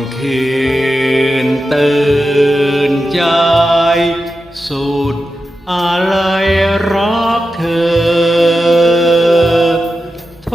ำคืนตื่นใจ สุดอะไรรักเธอ ท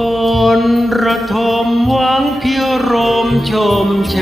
นระทมหวังเพียรมชมเช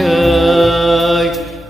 ย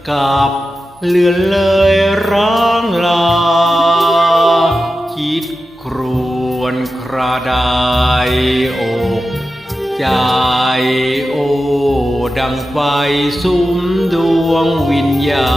กับเลือนเลยร้างลา คิดครวนคราดโอ ใจโอ้ดังไฟสุมดวงวิญญา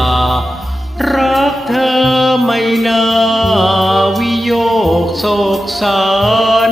รักเธอไม่นาวิโยกโศกสาร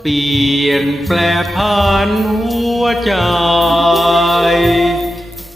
เปลี่ยนแปลพันหัวใจ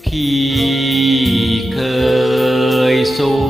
พี่เคยสู่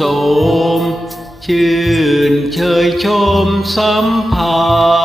สม ชื่นเชยชมสัมพัน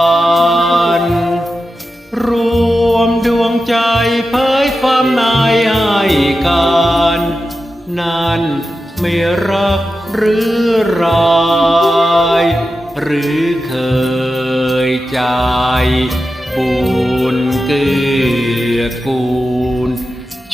เผยความนายให้การนั้นไม่รักหรือรายหรือเคยใจบุญเกื้อกูล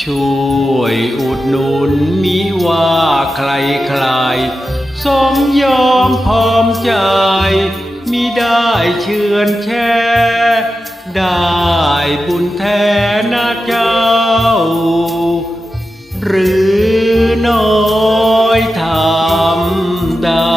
ช่วยอุดหนุนมิว่าใครใครสมยอมพร้อมใจมิได้เชื่อนแช่ได้บุญแทน หรือน้อยทำได้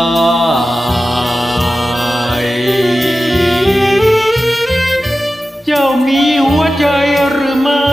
เจ้ามีหัวใจหรือไม่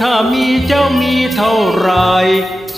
ถ้ามีเจ้ามีเท่าไร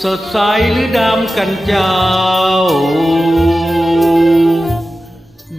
สดใสหรือดำกันเจ้า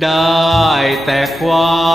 ได้แต่ควา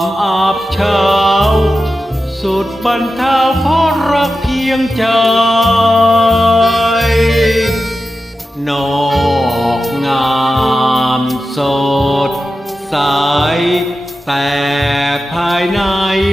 มอาบเช้า สุดบรรเทาเพราะรัก ยงใจ นอกงามสดใสแต่ภายใน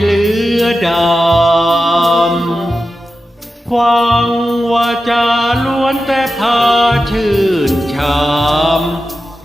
เหลือดำฟังว่าจาล้วนแต่พาชื่นชาม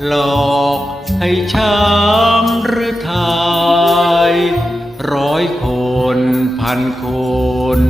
หลอกให้ช้ำหรือทาย ร้อยคนพันคน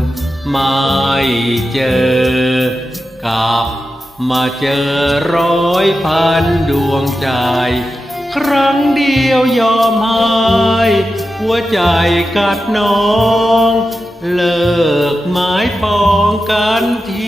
ไม่เจอกลับมาเจอร้อยพันดวงใจ ครั้งเดียวยอมหายหัวใจกัดน้อง เลิกหมายปองกันที